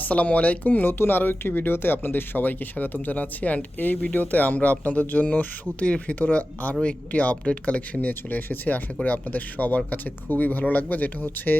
আসসালামু আলাইকুম। নতুন আরও একটি ভিডিওতে আপনাদের সবাইকে স্বাগতম জানাচ্ছি। অ্যান্ড এই ভিডিওতে আমরা আপনাদের জন্য সুতির ভিতরে আরও একটি আপডেট কালেকশন নিয়ে চলে এসেছি। আশা করি আপনাদের সবার কাছে খুবই ভালো লাগবে। যেটা হচ্ছে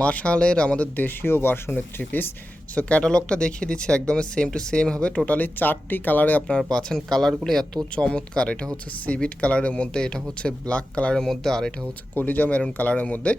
মাশালের আমাদের দেশীয় ভার্সনের থ্রি পিস সো ক্যাটালগটা দেখিয়ে দিচ্ছি। একদমই সেম টু সেম হবে। টোটালি চারটি কালারে আপনারা পাচ্ছেন। কালারগুলো এত চমৎকার। এটা হচ্ছে সিভিট কালারের মধ্যে, এটা হচ্ছে ব্ল্যাক কালারের মধ্যে, আর এটা হচ্ছে কলিজা মেরুন কালারের মধ্যে।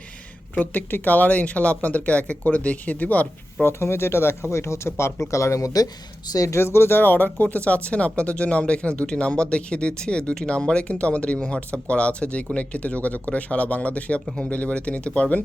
প্রত্যেকটি কালারে ইনশাল্লাহ আপনাদেরকে এক এক করে দেখিয়ে দিব। আর প্রথমে যেটা দেখাবো, এটা হচ্ছে পার্পল কালারের মধ্যে। সো এই ড্রেসগুলো যারা অর্ডার করতে চাচ্ছেন, আপনাদের জন্য আমরা এখানে দুটি নাম্বার দেখিয়ে দিচ্ছি। এই দুটি নাম্বারে কিন্তু আমাদের ইমো হোয়াটসঅ্যাপ করা আছে। যে কোনো একটিতে যোগাযোগ করে সারা বাংলাদেশে আপনি হোম ডেলিভারিতে নিতে পারবেন।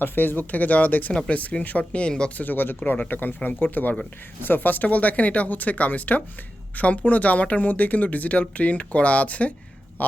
আর ফেসবুক থেকে যারা দেখছেন আপনি স্ক্রিনশট নিয়ে ইনবক্সে যোগাযোগ করে অর্ডারটা কনফার্ম করতে পারবেন। সো ফার্স্ট অফ অল দেখেন, এটা হচ্ছে কামিজটা। সম্পূর্ণ জামাটার মধ্যে কিন্তু ডিজিটাল প্রিন্ট করা আছে।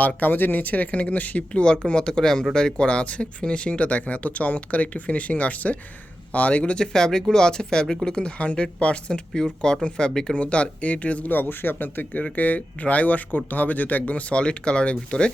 আর কামাজের নিচের এখানে কিন্তু শিপলি ওয়ার্কের মতো করে এমব্রয়ডারি করা আছে। ফিনিশিংটা দেখেন, এত চমৎকার একটি ফিনিশিং আসছে। আর এগুলো যে ফ্যাব্রিকগুলো আছে ফ্যাব্রিকগুলো কিন্তু হান্ড্রেড পার্সেন্ট পিওর কটন ফ্যাব্রিকের মধ্যে। আর এই ড্রেসগুলো অবশ্যই আপনাদেরকে ড্রাই ওয়াশ করতে হবে, যেহেতু একদম সলিড কালারের ভিতরে।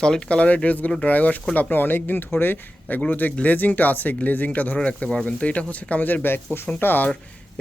সলিড কালারের ড্রেসগুলো ড্রাই ওয়াশ করলে আপনি অনেক দিন ধরে এগুলো যে গ্লেজিংটা আছে গ্লেজিংটা ধরে রাখতে পারবেন। তো এটা হচ্ছে কামিজের ব্যাক পোর্শনটা আর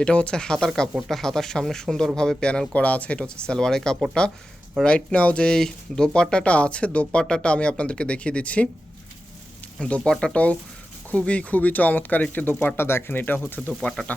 এটা হচ্ছে হাতার কাপড়টা। হাতার সামনে সুন্দরভাবে প্যানেল করা আছে, এটা হচ্ছে সালোয়ারের কাপড়টা। রাইট নাও যেই দোপাট্টাটা আছে, দোপাট্টাটা আমি আপনাদেরকে দেখিয়ে দিচ্ছি। দোপাট্টাটাও খুবই খুবই চমৎকার একটি দোপাট্টা দেখেন, এটা হচ্ছে দোপাট্টাটা।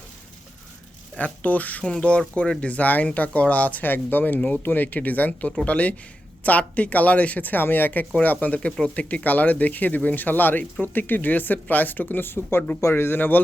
এত সুন্দর করে ডিজাইনটা করা আছে, একদমই নতুন একটি ডিজাইন। তো টোটালি চারটি কালার এসেছে, আমি এক এক করে আপনাদেরকে প্রত্যেকটি কালারে দেখিয়ে দিব ইনশাল্লাহ। আর এই প্রত্যেকটি ড্রেসের প্রাইসটাও কিন্তু সুপার ডুপার রিজনেবল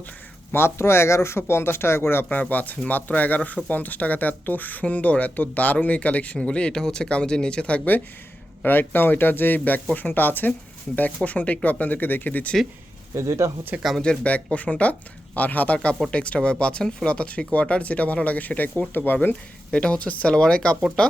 মাত্র এগারোশো পঞ্চাশ টাকা করে আপনারা পাচ্ছেন। মাত্র এগারোশো পঞ্চাশ টাকাতে এত সুন্দর, এত দারুণ এই কালেকশনগুলি এটা হচ্ছে কামিজের নিচে থাকবে। রাইট নাও এটার যে ব্যাক পোর্শনটা আছে ব্যাক পোর্শনটা একটু আপনাদেরকে দেখিয়ে দিচ্ছি। যেটা হচ্ছে কামিজের ব্যাক পোর্শনটা আর হাতার কাপড়টা এক্সট্রাভাবে পাচ্ছেন ফুল হাতা থ্রি কোয়ার্টার যেটা ভালো লাগে সেটাই করতে পারবেন। এটা হচ্ছে সালোয়ারের কাপড়টা।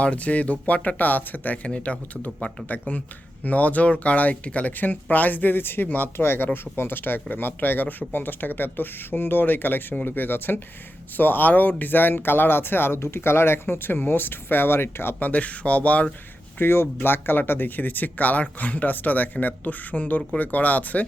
আর যে দোপাট্টাটা আছে, দেখেন এটা হচ্ছে দোপাট্টাটা, একদম নজর কাড়া একটি কালেকশন প্রাইস দিয়ে দিচ্ছি মাত্র এগারোশো পঞ্চাশ টাকা করে। মাত্র এগারোশো পঞ্চাশ টাকাতে এত সুন্দর এই কালেকশনগুলো পেয়ে যাচ্ছেন। সো আরও ডিজাইন কালার আছে আরও দুটি কালার এখন হচ্ছে মোস্ট ফেভারিট আপনাদের সবার প্রিয় ব্ল্যাক কালারটা দেখিয়ে দিচ্ছি। কালার কন্ট্রাস্টটা দেখেন, এত সুন্দর করে করা আছে।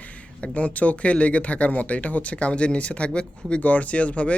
একদম চোখে লেগে থাকার মতো। এটা হচ্ছে কামিজের নিচে থাকবে। খুবই গর্জিয়াসভাবে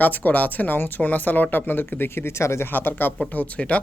কাজ করা আছে। না হচ্ছে ওনা সালোয়ারটা আপনাদেরকে দেখিয়ে দিচ্ছে। আর এই যে হাতার কাপড়টা হচ্ছে এটা।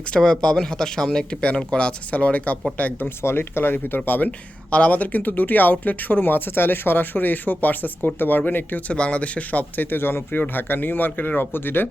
এক্সট্রাভাবে পাবেন। হাতার সামনে একটি প্যানেল করা আছে। সালোয়ারের কাপড়টা একদম সলিড কালারের ভিতর পাবেন। আর আমাদের কিন্তু দুটি আউটলেট শোরুম আছে। চাইলে সরাসরি এসেও পারচেস করতে পারবেন। একটি হচ্ছে বাংলাদেশের সবচাইতে জনপ্রিয় ঢাকা নিউ মার্কেটের অপোজিটে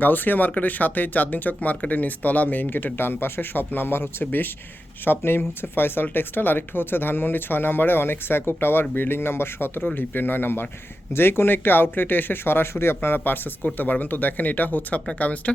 গাউসিয়া মার্কেটের সাথেই চাঁদনি চক মার্কেটের নিচতলা মেইন গেটের ডান পাশে শপ নাম্বার হচ্ছে বিশ। শপ নেম হচ্ছে ফয়সাল টেক্সটাইল, আরেকটা হচ্ছে ধানমন্ডি ছয় নম্বরে অনেক স্যাকুপ টাওয়ার, বিল্ডিং নাম্বার সতেরো লিফটের নয় নাম্বার। যে কোনো একটি আউটলেটে এসে সরাসরি আপনারা পারচেস করতে পারবেন। তো দেখেন, এটা হচ্ছে আপনার কামিজটা।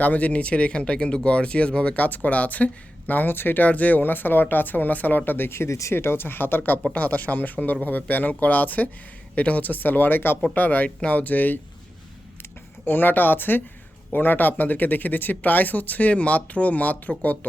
কামিজের নিচের এখানটায় কিন্তু গর্জিয়াসভাবে কাজ করা আছে। না হচ্ছে এটার যে ওনা সালোয়ারটা আছে, ওনা সালোয়ারটা দেখিয়ে দিচ্ছি। এটা হচ্ছে হাতার কাপড়টা, হাতার সামনে সুন্দরভাবে প্যানেল করা আছে। এটা হচ্ছে সালোয়ারের কাপড়টা। রাইট নাও যেই ওনাটা আছে ওনাটা আপনাদেরকে দেখিয়ে দিচ্ছি। প্রাইস হচ্ছে মাত্র মাত্র কত?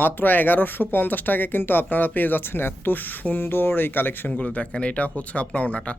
মাত্র এগারোশো পঞ্চাশ টাকায় কিন্তু আপনারা পেয়ে যাচ্ছেন এত সুন্দর এই কালেকশনগুলো দেখেন। এটা হচ্ছে আপনার ওনাটা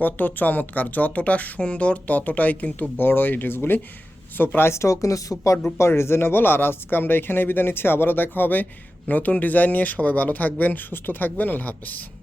কত চমৎকার। যতটা সুন্দর, ততটাই কিন্তু বড় এই ড্রেসগুলি। সো প্রাইসটাও কিন্তু সুপার ডুপার রিজনেবল আর আজকে আমরা এখানেই বিদায় নিচ্ছি। আবারও দেখা হবে নতুন ডিজাইন নিয়ে। সবাই ভালো থাকবেন, সুস্থ থাকবেন। আল্লাহ হাফেজ।